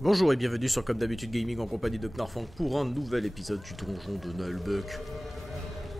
Bonjour et bienvenue sur Comme d'habitude Gaming en compagnie de Knarfang pour un nouvel épisode du donjon de Nullbuck.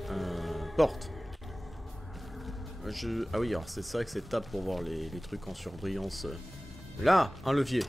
Euh, porte. Je... Ah oui, alors c'est ça que c'est tape pour voir les, trucs en surbrillance. Là, un levier.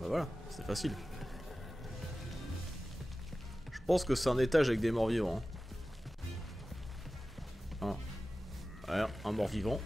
Bah voilà, c'est facile. Je pense que c'est un étage avec des morts vivants. hein. Un, un mort vivant.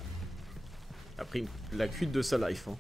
Après la cuite de sa life. Hein.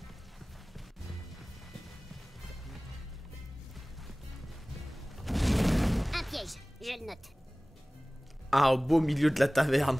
Ah, au beau milieu de la taverne.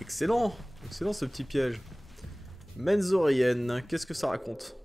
Excellent, excellent ce petit piège. Menzorienne, qu'est-ce que ça raconte?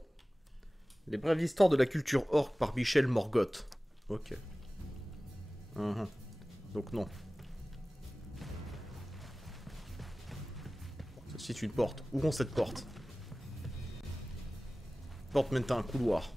Les brèves histoires de la culture orque par Michel Morgoth. Ok. Mhm. Donc non. Ceci est une porte. Ouvrons cette porte. Porte mène un couloir.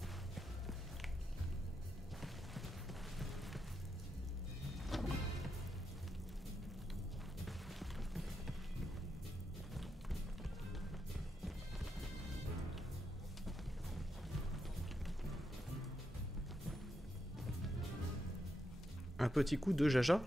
Un petit coup de jaja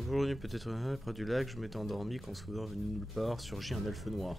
Aujourd'hui, peut-être euh, près du lac, je m'étais endormi quand soudain venu nulle part surgit un elfe noir.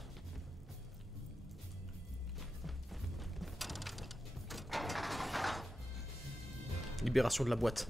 Libération de la boîte.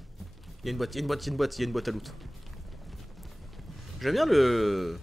Il y a une boîte, il y a une boîte, il y a une boîte, il y a une boîte à loot. J'aime bien le...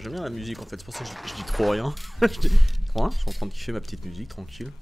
J'aime bien la musique en fait, c'est pour ça que je, je dis trop rien. je dis trop rien, je suis en train de kiffer ma petite musique, tranquille.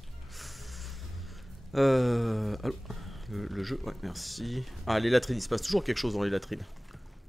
Euh... Allô? Le, le jeu, ouais, merci. Ah, les latrines, il se passe toujours quelque chose dans les latrines.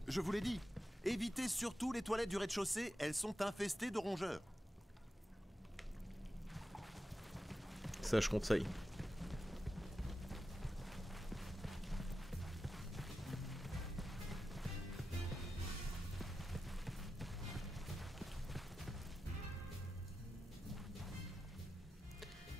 Je vous l'ai dit, évitez surtout les toilettes du rez-de-chaussée, elles sont infestées de rongeurs. Ça, je conseille.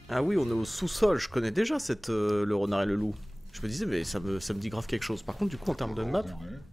Ah oui, on est au sous-sol. Je connais déjà cette, euh, le renard et le loup. Je me disais, mais ça me, ça me dit grave quelque chose. Par contre, du coup, en termes de map,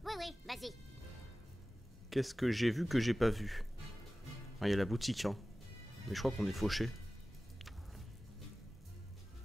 Oui, oui, vas-y. qu'est-ce que j'ai vu que j'ai pas vu? Ah, il y a la boutique, hein. Mais je crois qu'on est fauché.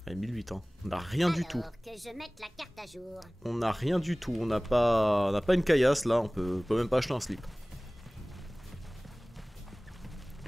Allez, 1008, hein. On a rien du tout. Alors, que je mette la carte à jour. On n'a rien du tout, on n'a pas, on n'a pas une caillasse là, on peut, on peut même pas acheter un slip.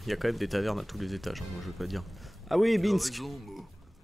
Il y a quand même des tavernes à tous les étages, hein, moi je veux pas dire. Ah oui, Binsk raison.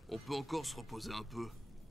On peut encore se reposer un peu.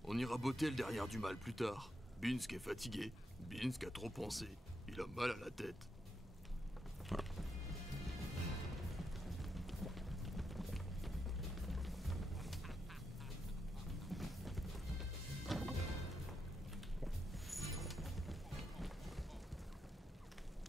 On ira botter le derrière du mal plus tard. Binsk est fatigué. Binsk a trop pensé. Il a mal à la tête.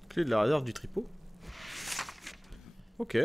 Clé de la réserve du tripot. Ok.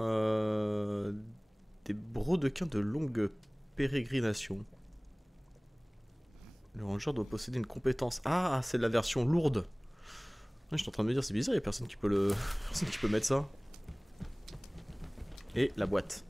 Euh, des brodequins de longue pérégrination. Le ranger doit posséder une compétence. Ah, c'est la version lourde. Ouais, J'étais en train de me dire, c'est bizarre, il a personne qui peut le. personne qui peut mettre ça. Et la boîte.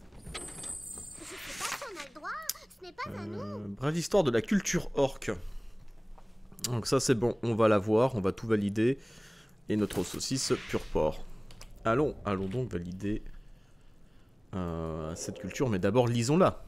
Je. Euh, brève histoire de la culture orque. Donc ça c'est bon, on va la voir, on va tout valider. Et notre saucisse pur porc. Allons, allons donc valider euh, cette culture, mais d'abord lisons-la.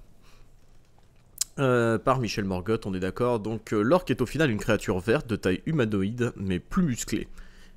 Euh, par Michel Morgoth, on est d'accord. Donc euh, l'orque est au final une créature verte de taille humanoïde, mais plus musclée.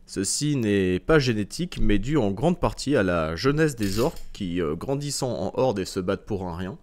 Ceci n'est pas génétique, mais dû en grande partie à la jeunesse des orques qui, euh, grandissant en horde et se battent pour un rien,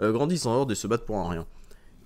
euh, grandissent en horde et se battent pour un rien.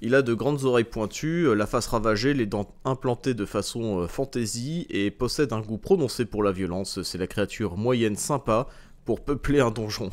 Il a de grandes oreilles pointues, la face ravagée, les dents implantées de façon fantaisie et possède un goût prononcé pour la violence. C'est la créature moyenne sympa pour peupler un donjon.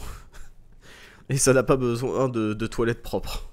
et ça n'a pas besoin de, de toilettes propres.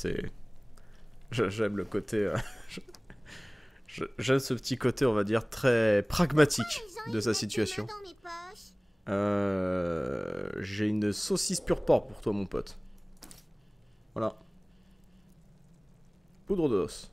C'est. J'aime le côté. euh, J'aime ce petit côté, on va dire, très pragmatique ont de sa situation. Euh, J'ai une saucisse pure porc pour toi, mon pote. Voilà. Poudre d'os.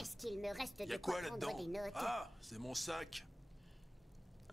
Est-ce qu'il me reste Y de a quoi quoi prendre là-dedans des notes? Ah, c'est mon sac.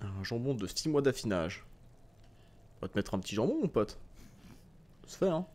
Un jambon de 6 mois d'affinage. On va te mettre un petit jambon, mon pote. Ça se fait, hein.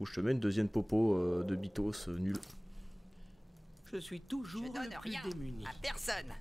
Ou je te mets une deuxième popo euh, de bitos euh, nul. Je suis toujours Je donne le plus rien démuni. à personne.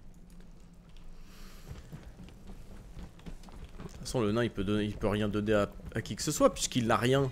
façon, le nain, il peut, donner, il peut rien donner à, à qui que ce soit, puisqu'il n'a rien.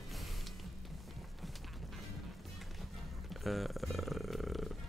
Euh,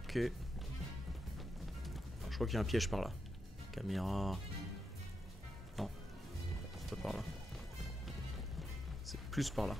ok. Alors, je crois qu'il y a un piège par là. Caméra. Non. C'est pas par là. C'est plus par là.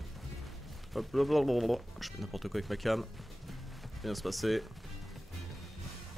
Hop, blablabla. Je fais n'importe quoi avec ma cam. Vient se passer.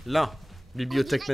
Là, bibliothèque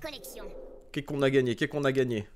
collection. Qu'est-ce qu'on a gagné? Qu'est-ce qu'on a gagné?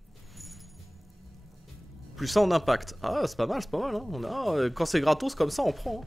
Plus ça en impact. Ah, c'est pas mal, c'est pas mal. Hein. On a, euh, quand c'est gratos comme ça, on prend. hein.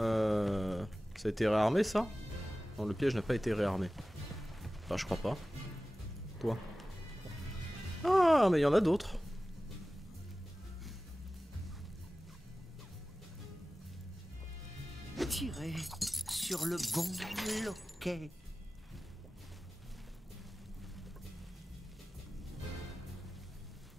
Euh, ça a été réarmé, ça? Non, le piège n'a pas été réarmé. Enfin, je crois pas. Toi? Ah, mais il y en a d'autres. Tirez sur le bon loquet.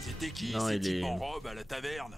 C'était qui Non, ces il types est- en robe à la taverne?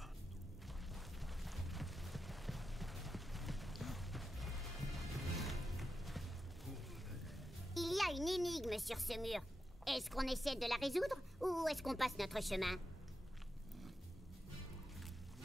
Il y a une énigme sur ce mur. Est-ce qu'on essaie de la résoudre ou est-ce qu'on passe notre chemin?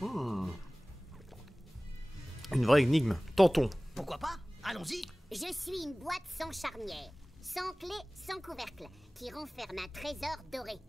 Une vraie énigme. Tentons. Pourquoi pas? Allons-y. Je suis une boîte sans charnière, sans clé, sans couvercle, qui renferme un trésor doré.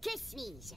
Que suis-je?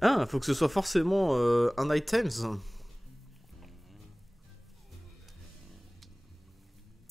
Ah, faut que ce soit forcément euh, un items.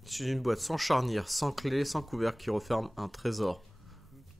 C'est une boîte sans charnière, sans clé, sans couvercle qui referme un trésor.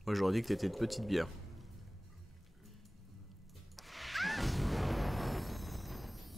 Moi j'aurais dit que t'étais une petite bière.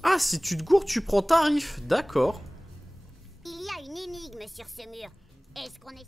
Ah, si tu te gourdes, tu prends tarif. D'accord. Il y a une énigme sur ce mur. Est-ce qu'on est...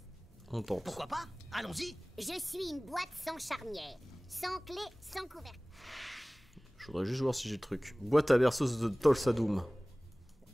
On tente. Pourquoi pas? Allons-y. Je suis une boîte sans charnière, sans clé, sans couvercle. Je voudrais juste voir si j'ai le truc. Boîte à berceuse de Tolsadoum.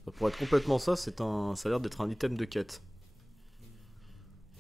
Ça pourrait être complètement ça, c'est un. ça a l'air d'être un item de quête.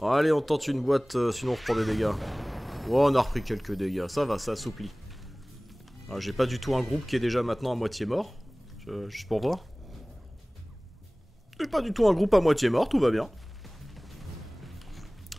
Allez, on tente une boîte, euh, sinon on reprend des dégâts. Oh, on a repris quelques dégâts, ça va, ça assouplit. Ah, j'ai pas du tout un groupe qui est déjà maintenant à moitié mort. Je- juste pour voir. J'ai pas du tout un groupe à moitié mort, tout va bien.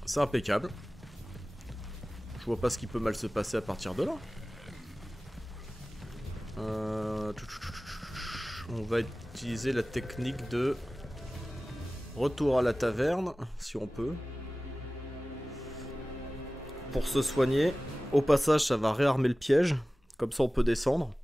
C'est impeccable. Je vois pas ce qui peut mal se passer à partir de là. Euh, On va utiliser la technique de retour à la taverne, si on peut. Pour se soigner. Au passage, ça va réarmer le piège. Comme ça, on peut descendre.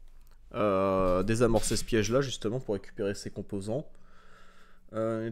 Euh, désamorcer ce piège-là, justement, pour récupérer ses composants. Euh,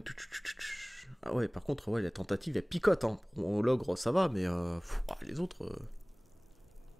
Ah ouais, par contre, ouais, la tentative, elle picote. Hein. L'ogre, ça va, mais euh, pff, ah, les autres...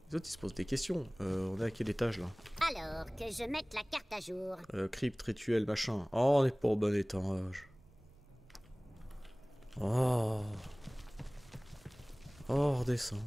Les autres, ils se posent des questions. On est à quel étage, là? Alors que je mette la carte à jour. euh, crypte, rituel, machin. Oh, on n'est pas au bon étage. Oh. Oh, redescend.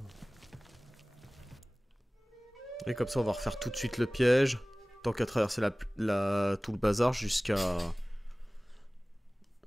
Et comme ça, on va refaire tout de suite le piège. Tant qu'à traverser la, tout le bazar jusqu'à...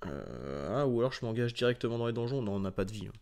Euh, ah, ou alors je m'engage directement dans les donjons. Non, on n'a pas de vie. hein.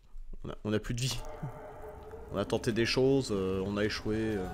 On a, on a plus de vie. On a tenté des choses, euh, on a échoué. euh.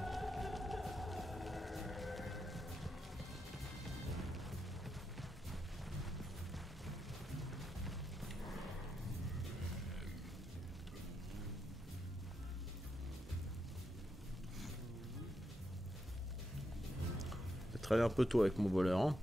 Un peu tôt avec mon voleur. hein.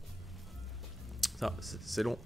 Ça, c'est long.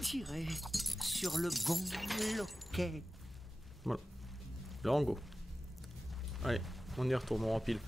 Tirez sur le bon loquet. Lango. Allez, on y retourne, on empile.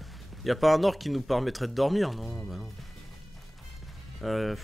Y a pas un or qui nous permettrait de dormir? Non, bah non. Euh,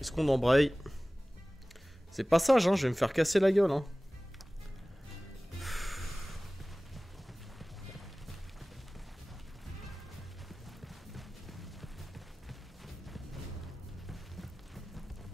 Est-ce qu'on embraye? C'est pas sage, hein, je vais me faire casser la gueule. Hein.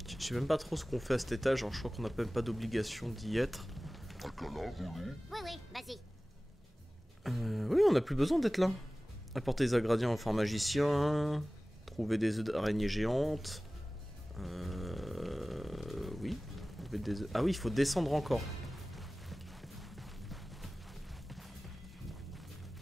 Je sais même pas trop ce qu'on fait à cet étage, alors je crois qu'on n'a même pas d'obligation d'y être. Oui, oui, vas-y. Euh, oui, on n'a plus besoin d'être là. Apporter des ingrédients en phare magicien. Trouver des œufs d'araignée géantes. Euh. Trouver des œufs- Ah oui, il faut descendre encore.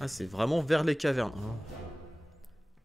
Ah, c'est vraiment vers les cavernes. Oh.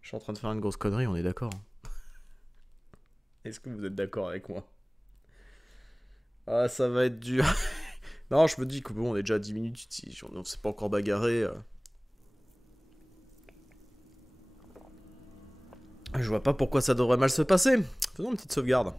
Je suis en train de faire une grosse connerie, on est d'accord. Est-ce que vous êtes d'accord avec moi? Ah, ça va être dur. non, je me dis que bon, on est déjà à 10 minutes, si on ne s'est pas encore bagarré. euh. Je vois pas pourquoi ça devrait mal se passer. Faisons une petite sauvegarde.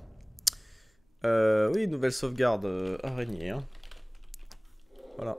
Euh, oui, nouvelle sauvegarde euh, araignée. hein. Voilà.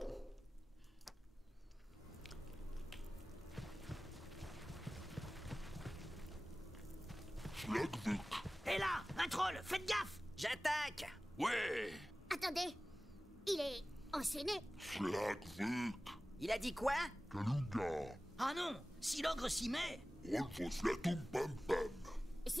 Hé là, un troll, faites gaffe J'attaque Ouais Attendez, il est enchaîné. Il a dit quoi? Kaluga, Ah non, si l'ogre s'y met Rolfos Pam Pam.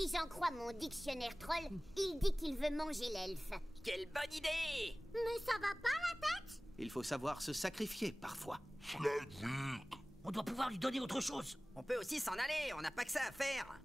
Si j'en crois mon dictionnaire troll, il dit qu'il veut manger l'elfe. Quelle bonne idée Mais ça va pas la tête Il faut savoir se sacrifier parfois. On doit pouvoir lui donner autre chose On peut aussi s'en aller, on n'a pas que ça à faire.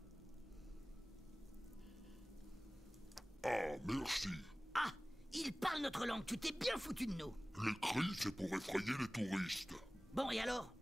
ah merci. Ah Il parle notre langue, tu t'es bien foutu de nous Les cris, c'est pour effrayer les touristes. Bon, et alors?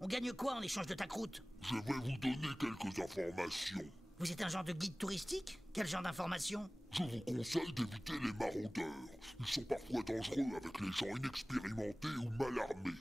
On gagne quoi en échange de ta croûte? Je vais vous donner quelques informations. Vous êtes un genre de guide touristique? Quel genre d'informations Je vous conseille d'éviter les maraudeurs. Ils sont parfois dangereux avec les gens inexpérimentés ou mal armés.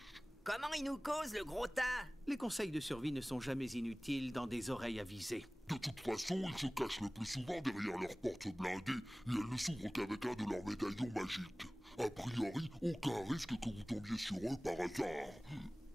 Comment il nous cause le gros tas? Les conseils de survie ne sont jamais inutiles dans des oreilles avisées. De toute façon, ils se cachent le plus souvent derrière leurs portes blindées et elles ne s'ouvrent qu'avec un de leurs médaillons magiques. A priori, aucun risque que vous tombiez sur eux par hasard.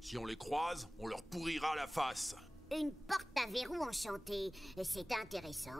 Si on les croise, on leur pourrira la face. Une porte à verrou enchantée. C'est intéressant.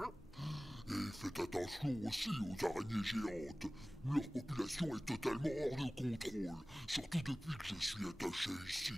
Et faites attention aussi aux araignées géantes. Leur population est totalement hors de contrôle, surtout depuis que je suis attaché ici.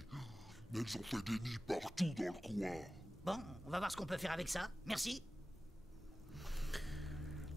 Elles ont fait des nids partout dans le coin. Bon, on va voir ce qu'on peut faire avec ça. Merci.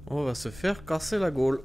On va se faire casser la gaule.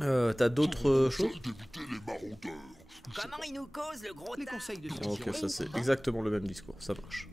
Euh, T'as d'autres choses? vous conseille d'éviter les maraudeurs. Comment il nous cause le gros Les conseils de survie. Ok, ça c'est exactement le même discours, ça marche.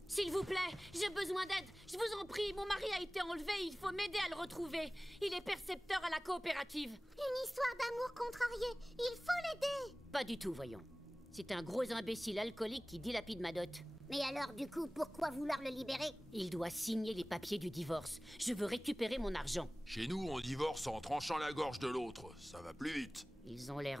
S'il vous plaît, j'ai besoin d'aide. Je vous en prie, mon mari a été enlevé, il faut m'aider à le retrouver. Il est percepteur à la coopérative. Une histoire d'amour contrarié. Il faut l'aider. Pas du tout, voyons. C'est un gros imbécile alcoolique qui dilapide ma dot. Mais alors, du coup, pourquoi vouloir le libérer? Il doit signer les papiers du divorce. Je veux récupérer mon argent. Chez nous, on divorce en tranchant la gorge de l'autre. Ça va plus vite. Ils ont l'air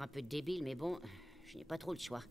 un peu débiles, mais bon, je n'ai pas trop le choix.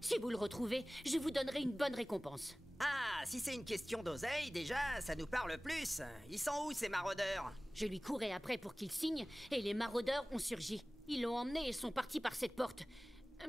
Si vous le retrouvez, je vous donnerai une bonne récompense. Ah, si c'est une question d'oseille, déjà, ça nous parle plus. Ils sont où ces maraudeurs? Je lui courais après pour qu'il signe, et les maraudeurs ont surgi. Ils l'ont emmené et sont partis par cette porte.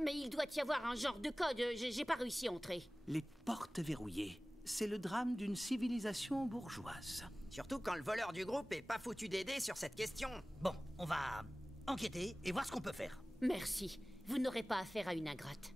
Mais il doit y avoir un genre de code, j'ai pas réussi à entrer. Les portes verrouillées. C'est le drame d'une civilisation bourgeoise. Surtout quand le voleur du groupe est pas foutu d'aider sur cette question. Bon, on va enquêter et voir ce qu'on peut faire. Merci. Vous n'aurez pas affaire à une ingrate.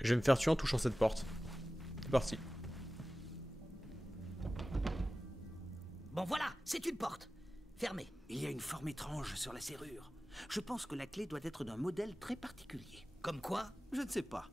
Je vais me faire tuer en touchant cette porte. C'est parti. Bon voilà, c'est une porte. Fermée. Il y a une forme étrange sur la serrure. Je pense que la clé doit être d'un modèle très particulier. Comme quoi Je ne sais pas.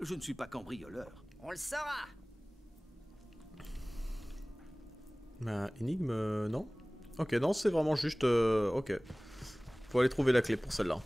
Je ne suis pas cambrioleur. On le saura. Ma énigme, euh, non Ok, non, c'est vraiment juste... euh, ok. Faut aller trouver la clé pour celle-là.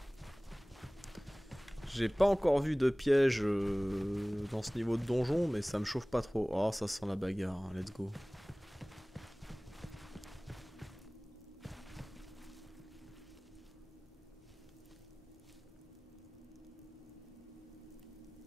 J'ai pas encore vu de piège euh, dans ce niveau de donjon, mais ça me chauffe pas trop. Oh, ça sent la bagarre, hein, let's go.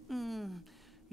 Hmm,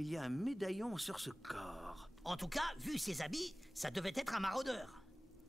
il y a un médaillon sur ce corps. En tout cas, vu ses habits, ça devait être un maraudeur.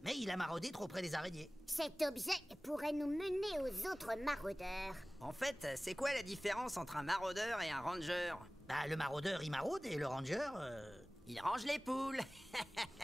Mais il a maraudé trop près des araignées. Cet objet pourrait nous mener aux autres maraudeurs. En fait, c'est quoi la différence entre un maraudeur et un ranger? Bah, le maraudeur, il maraude et le ranger, euh, Il range les poules.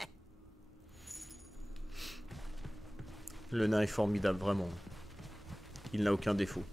Le nain est formidable, vraiment. Il n'a aucun défaut.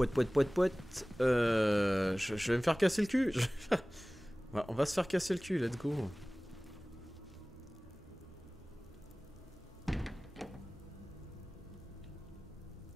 Poète, poète, poète, poète. Euh, je, je vais me faire casser le cul. On va se faire casser le cul, let's go.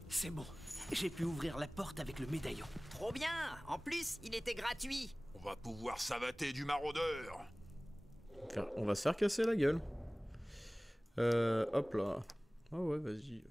C'est bon. J'ai pu ouvrir la porte avec le médaillon. Trop bien En plus, il était gratuit. On va pouvoir savater du maraudeur. On va se faire casser la gueule. Euh, hop là. Ah ouais, vas-y.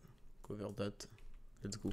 Cover date. Let's go.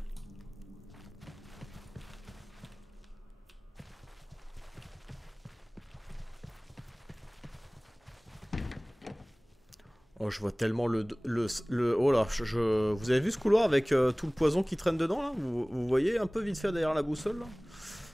Oh, je vois tellement le... le, le oh là, je, je- vous avez vu ce couloir avec euh, tout le poison qui traîne dedans là? Vous, vous voyez un peu vite fait derrière la boussole là?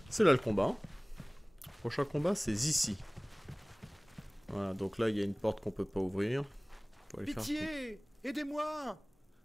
C'est là le combat. hein. Prochain combat, c'est ici. Voilà, donc là, il y a une porte qu'on peut pas ouvrir. Faut aller faire- Pitié Aidez-moi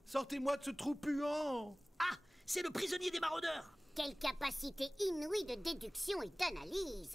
Sortez-moi de ce trou puant Ah C'est le prisonnier des maraudeurs Quelle capacité inouïe de déduction et d'analyse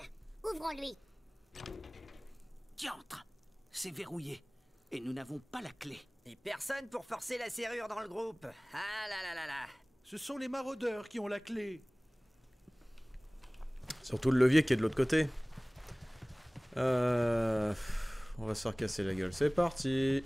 Ouvrons-lui. Diantre C'est verrouillé. Et nous n'avons pas la clé. Et personne pour forcer la serrure dans le groupe. Ah là là là là. Ce sont les maraudeurs qui ont la clé. Surtout le levier qui est de l'autre côté. Euh... On va se faire casser la gueule. C'est parti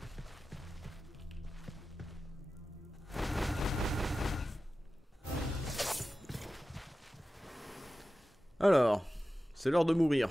Alors, c'est l'heure de mourir.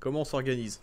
Comment on s'organise?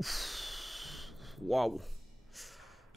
Ouf. Waouh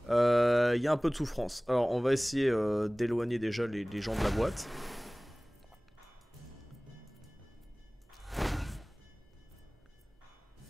Euh, Il y a un peu de souffrance. Alors, on va essayer euh, d'éloigner déjà les, gens de la boîte.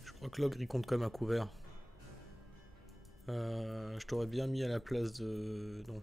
Je crois que l'ogre il compte comme un couvert. Euh, je t'aurais bien mis à la place de. Non.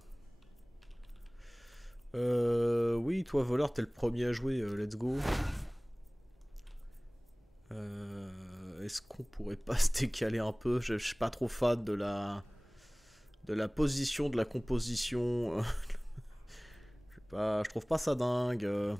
Euh, oui, toi voleur, t'es le premier à jouer, euh, let's go. Euh, Est-ce qu'on pourrait pas se décaler un peu je, je suis pas trop fan de la de la position, de la composition. je, sais pas, je trouve pas ça dingue. euh.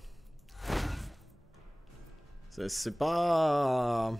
C'est- pas.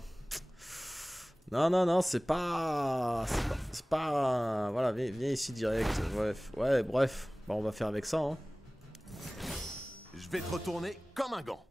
Non, non, non, c'est pas. C'est pas. Voilà, viens, viens ici direct. Bref, ouais, bref. Bah, on va faire avec ça. Hein. Je vais te retourner comme un gant.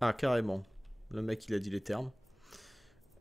Ah, carrément. Le mec, il a dit les termes.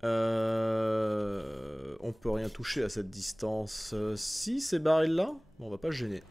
Euh... On peut rien toucher à cette distance. Euh, si, ces barils-là, on va pas se gêner.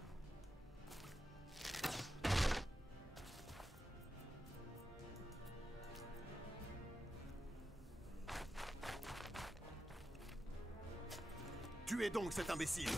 Tuez donc cet imbécile.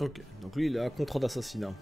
Ok, donc lui, il a un contrat d'assassinat.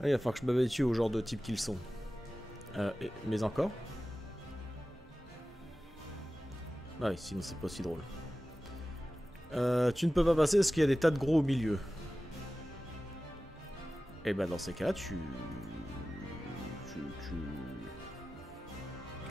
Ah, il va falloir que je m'habitue au genre de type qu'ils sont. Euh, et- mais encore Ah oui, sinon c'est pas si drôle. Euh, tu ne peux pas passer parce qu'il y a des tas de gros au milieu. Et bah dans ces cas-là, tu... Tu... Tu...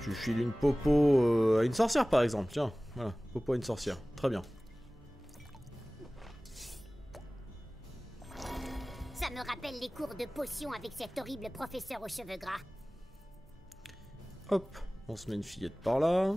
Tu files une popo euh, à une sorcière par exemple. Tiens, voilà, popo à une sorcière. Très bien. Ça me rappelle les cours de potions avec cet horrible professeur aux cheveux gras. Hop, on se met une fillette par là.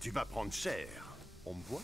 Tu vas prendre cher. On me voit?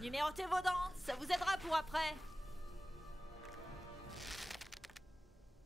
Numérotez vos dents, ça vous aidera pour après.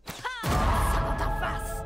Ah Ça monte en face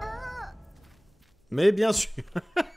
Mais bien sûr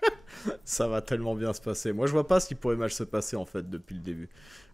Ça va tellement bien se passer. Moi je vois pas ce qui pourrait mal se passer en fait depuis le début.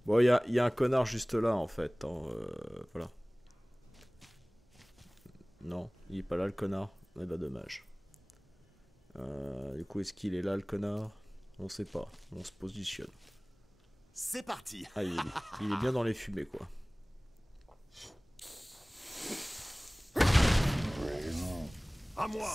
Bon, il y a, il y a un connard juste là en fait. hein, euh, voilà. Non, il est pas là le connard. Eh bah dommage. Euh, du coup, est-ce qu'il est là le connard? On sait pas. On se positionne. C'est parti. Ah, il est, il est bien dans les fumées quoi.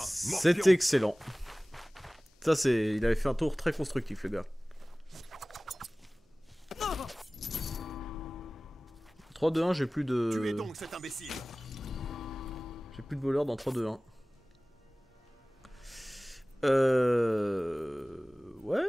C'était excellent. Ça, c'est. Il avait fait un tour très constructif, le gars. 3-2-1, j'ai plus de. donc cet imbécile. J'ai plus de voleurs dans 3-2-1. Euh. Ouais.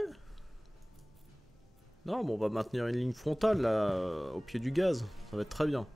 Non, bon, on va maintenir une ligne frontale là, au pied du gaz. Ça va être très bien.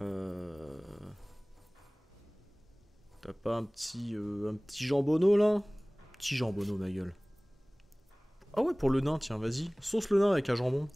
Euh. T'as pas un petit, euh, un petit jambonneau là? petit jambonneau, ma gueule. Ah ouais, pour le nain, tiens, vas-y. Sauce le nain avec un jambon.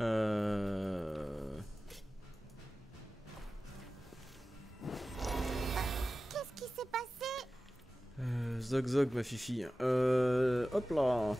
Euh... Qu'est-ce qui s'est passé? Euh, Zog Zog, ma fifi. Euh, hop là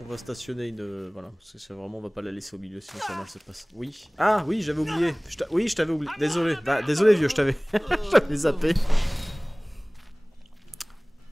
on va stationner une... Voilà, parce que c'est vraiment on va pas la laisser au milieu sinon ça mal se passe. Oui. Ah oui, j'avais oublié. Je oui, je t'avais oublié. Désolé. Bah, désolé vieux, je t'avais... je t'avais zappé.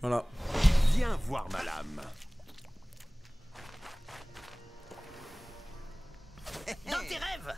Voilà. Viens voir ma lame. Dans tes rêves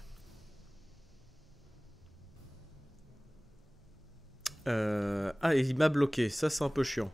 Euh... Ah, et il m'a bloqué. Ça, c'est un peu chiant.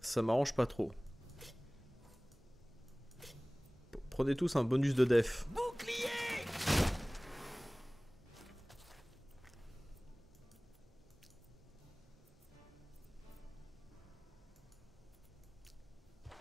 Ça m'arrange pas trop. Prenez tous un bonus de def. Bouclier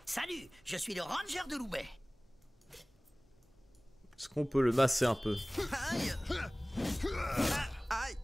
Salut, je suis le ranger de Loubet. Est-ce qu'on peut le masser un peu? Aïe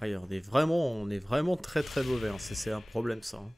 Aïe on est vraiment, on est vraiment très très mauvais. hein. C'est c'est un problème ça. hein.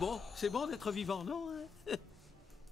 Bon, c'est bon d'être vivant, non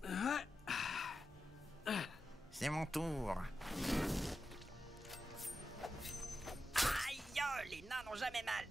hein? C'est mon tour. Aïe, oh, les nains n'ont jamais mal.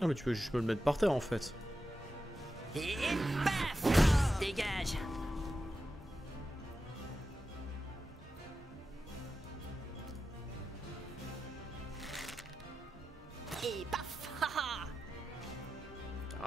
Ah, mais tu peux juste me le mettre par terre en fait. Et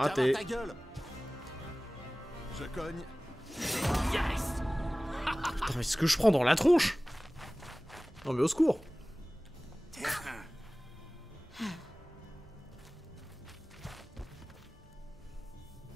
Raté. Ferme ta gueule Je cogne. Yes Putain, mais ce que je prends dans la tronche Non mais au secours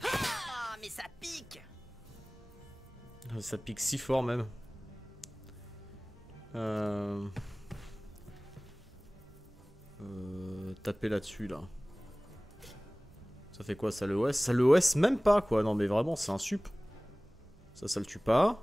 Ah, mais ça pique Ah, Ça pique si fort même. Euh... Euh, taper là-dessus là. Ça fait quoi ça le OS Ça le OS même pas quoi. Non mais vraiment c'est un sup. Ça ça le tue pas.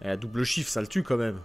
Et à double chiffre ça le tue quand même.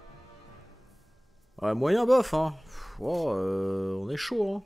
Ouais moyen bof hein. Oh, euh, on est chaud hein.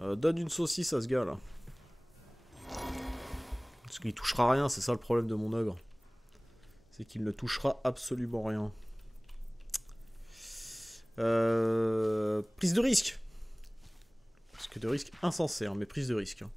Euh, donne une saucisse à ce gars là. Parce qu'il touchera rien, c'est ça le problème de mon ogre. C'est qu'il ne touchera absolument rien. Euh, prise de risque. Que de risque insensé, hein, mais prise de risque. hein.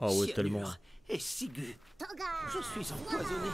Ah ouais, tellement. Et Sigu, Toga je suis empoisonné.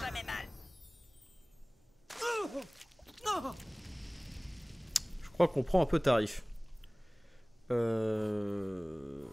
Jamais mal. Je crois qu'on prend un peu tarif. Euh...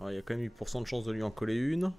Ah, Il y a quand même 8% de chance de lui en coller une.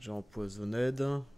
J'ai empoisonné.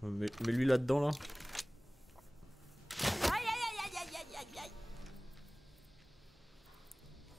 Mais, lui là-dedans là.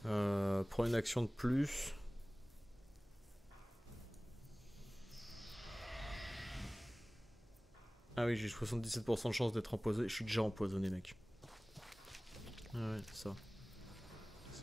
Euh, prends une action de plus. Ah oui, j'ai 77% de chance d'être empoisonné. Je suis déjà empoisonné, mec. Ouais, ça.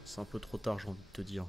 C'est un peu trop tard, j'ai envie de te dire.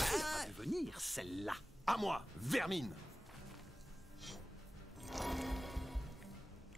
Ah, venir celle-là. À moi, vermine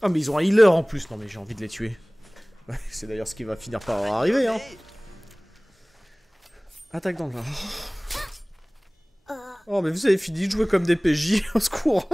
Ah, mais ils ont un healer en plus. Non, mais j'ai envie de les tuer. C'est d'ailleurs ce qui va finir par arriver, hein. Attaque dans le vin. Oh, mais vous avez fini de jouer comme des PJ, au secours.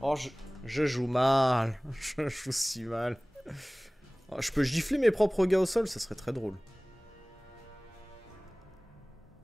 oh, je, je joue mal. Je joue si mal. Oh, je peux gifler mes propres gars au sol, ça serait très drôle.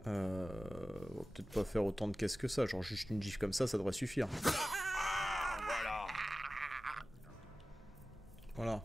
Euh, on va peut-être pas faire autant de caisses que ça, genre juste une gif comme ça, ça devrait suffire. Voilà.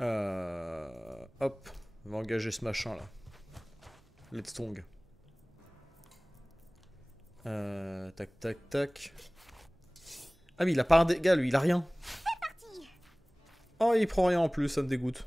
Euh, hop, on va engager ce machin là. Let's tong. Euh, tac tac tac. Ah mais il a pas un dégât lui, il a rien. Oh il prend rien en plus, ça me dégoûte.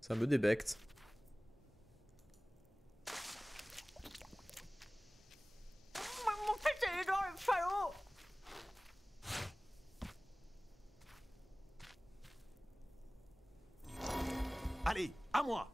Ça me débecte. À moi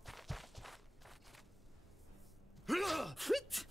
Fuite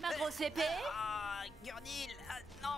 ma grosse épée Gurnil, non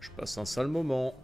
Je passe un sale moment.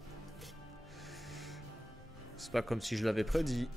C'est pas comme si je l'avais prédit.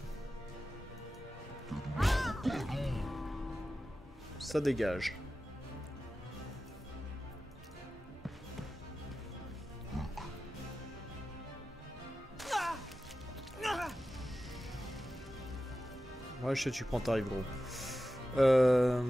Ça dégage. Ouais, je sais, tu prends ta gros. Euh...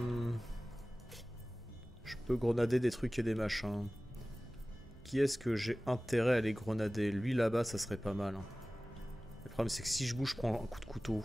Je peux grenader des trucs et des machins. Qui est-ce que j'ai intérêt à les grenader Lui là-bas, ça serait pas mal. hein. Le problème, c'est que si je bouge, je prends un coup de couteau.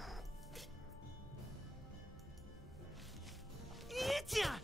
Tiens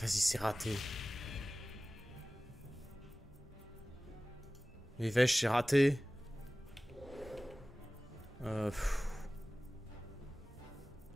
Vas-y, c'est raté. Mais Vèche, c'est raté. Euh...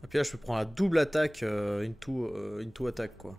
Et puis là, je peux prendre la double attaque euh, into, euh, attaque, quoi.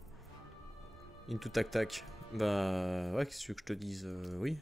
Into tac tac. Bah ouais, qu'est-ce que je te dise Euh, Oui.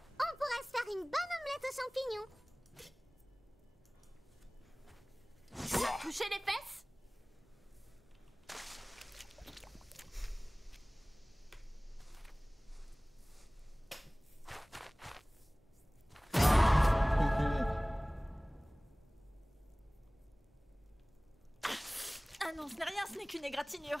Non, ce n'est rien, ce n'est qu'une égratignure.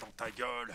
Dans ta gueule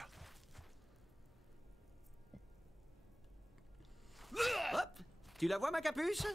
Hop Tu la vois, ma capuche?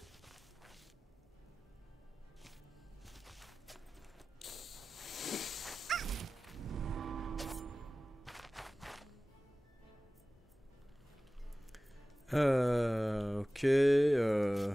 Euh, ok. Euh...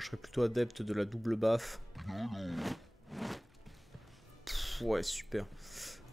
Je serais plutôt adepte de la double baffe. Ouais, super.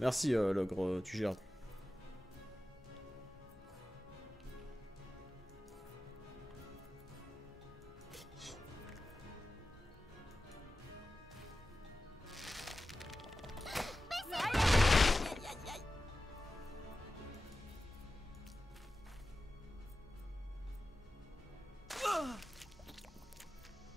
Merci, euh, l'ogre, tu gères.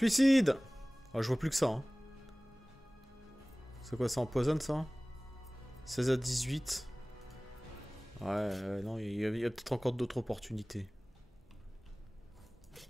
Suicide Ah, je vois plus que ça. Hein. C'est quoi, ça empoisonne ça? 16 à 18. Ouais, ouais, non, il y a, peut-être encore d'autres opportunités.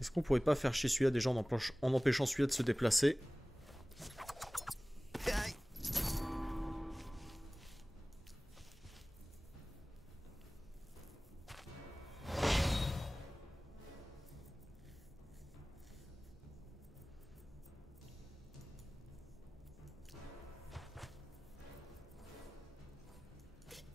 Est-ce qu'on pourrait pas faire chier celui-là déjà en, empêch- en empêchant celui-là de se déplacer?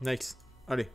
Nice. Allez.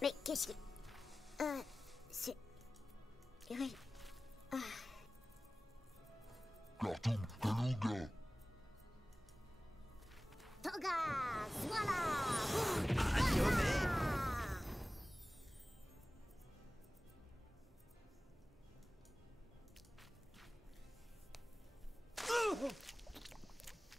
Mais qu'est-ce que...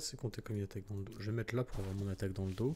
c'est compté comme une attaque dans le dos. Je vais mettre là pour avoir mon attaque dans le dos.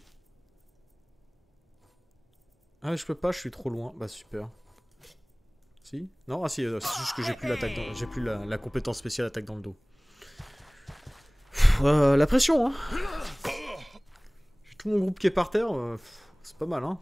Ah, je peux pas, je suis trop loin. Bah, super. Si? Non Ah, si, euh, c'est juste que j'ai plus l'attaque J'ai plus la, compétence spéciale attaque dans le dos. Euh, la pression, hein J'ai tout mon groupe qui est par terre. euh, c'est pas mal, hein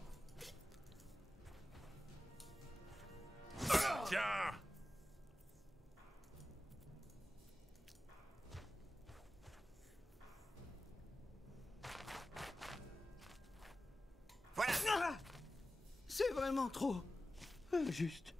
injuste.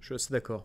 Je suis assez d'accord.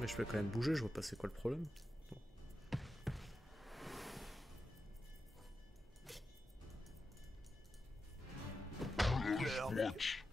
Mais je peux quand même bouger, je vois pas c'est quoi le problème. Aïe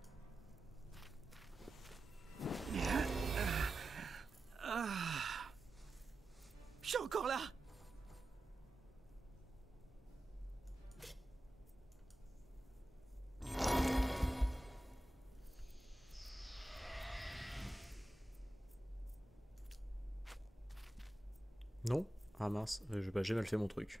Non Ah mince, euh, j'ai mal fait mon truc.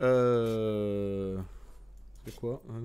Euh... C'est quoi hein?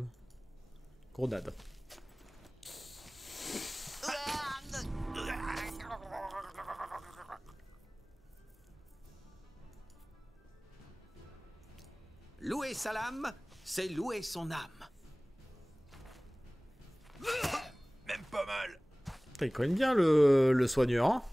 Grenade. Louer sa lame, c'est louer son âme. Même pas mal. Il connaît bien le, le soigneur, hein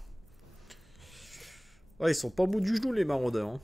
Ouais, ils sont pas au bout du genou, les maraudeurs. hein.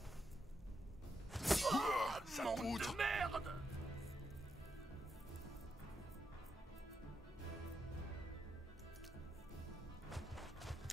Ça Merde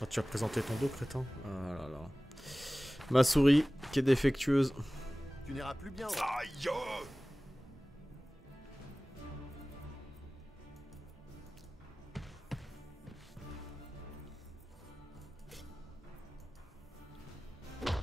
Ah, tu as présenté ton dos, crétin Ah là là. Ma souris, qui est défectueuse. Tu n'iras plus bien. Aïe.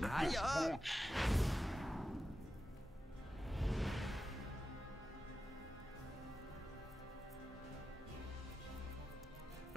Aïe.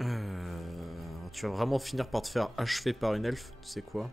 Euh, tu vas vraiment finir par te faire achever par une elfe, tu sais quoi?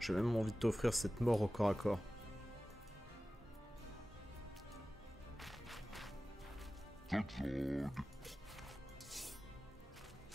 J'ai même envie de t'offrir cette mort au corps à corps.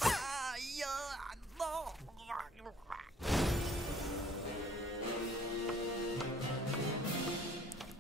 Aïe non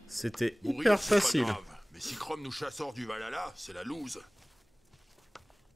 C'était hyper facile. grave. Mais si Chrome nous chasse hors du Valhalla, c'est la loose.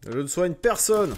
Je ne soigne personne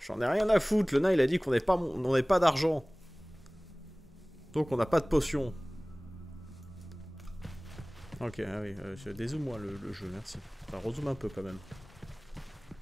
J'en ai rien à foutre, le nain il a dit qu'on n'ait pas, mon- on pas d'argent. Donc on n'a pas de potion. Ok, ah oui, euh, dézoome-moi le, le jeu, merci. Enfin, un peu quand même.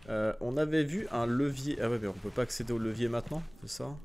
Euh, on avait vu un levier... Ah ouais, mais on peut pas accéder au levier maintenant, c'est ça?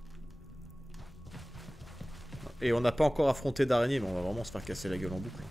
Et on n'a pas encore affronté d'araignée, mais on va vraiment se faire casser la gueule en boucle.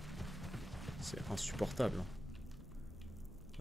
C'est insupportable. hein.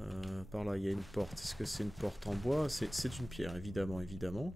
Euh, par là, il y a une porte. Est-ce que c'est une porte en bois? C'est une pierre, évidemment, évidemment.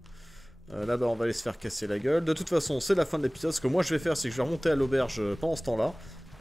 Euh, Là-bas, on va aller se faire casser la gueule. De toute façon, c'est la fin de l'épisode. Ce que moi, je vais faire, c'est que je vais remonter à l'auberge pendant ce temps-là.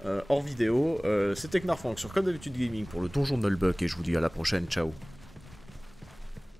Euh, hors vidéo. Euh, C'était Knarfang sur Comme d'habitude Gaming pour le donjon de Nullbuck. Et je vous dis à la prochaine. Ciao